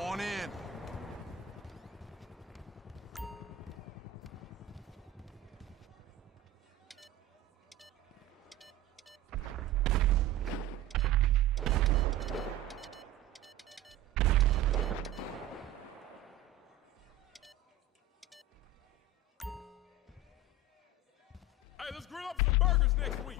on in. Hey, let's grill up some burgers next week.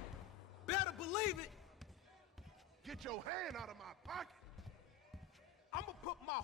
Better believe it. Get your hand out of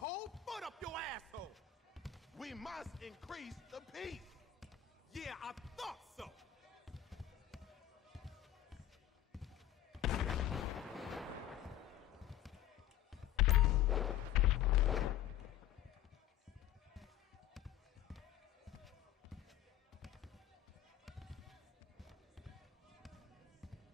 whole foot up your asshole. We must increase the peace. Yeah, I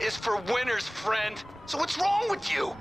Is for winners, friend. So what's wrong with you?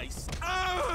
Moving the ah!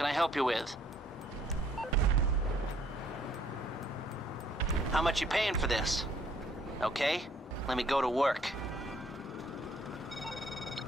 Can I help you with? How much you paying for this? Okay, let me go to work.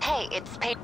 Hey, it's Pey-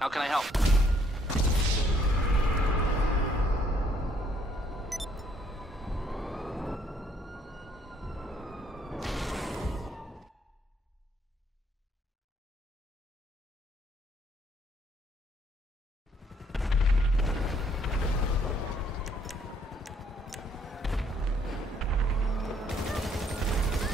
how can I help?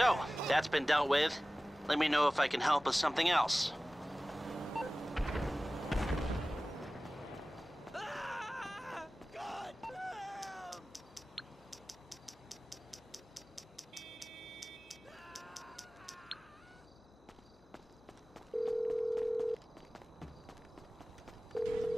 So, that's been dealt with. Let me know if I can help with something else.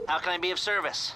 How can I be of service?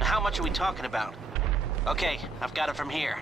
How much are we talking about? Okay, I've got it from here.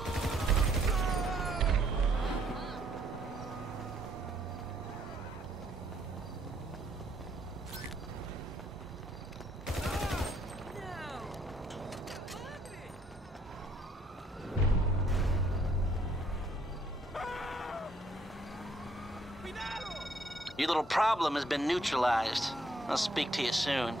Little problem has been neutralized. I'll speak to you soon.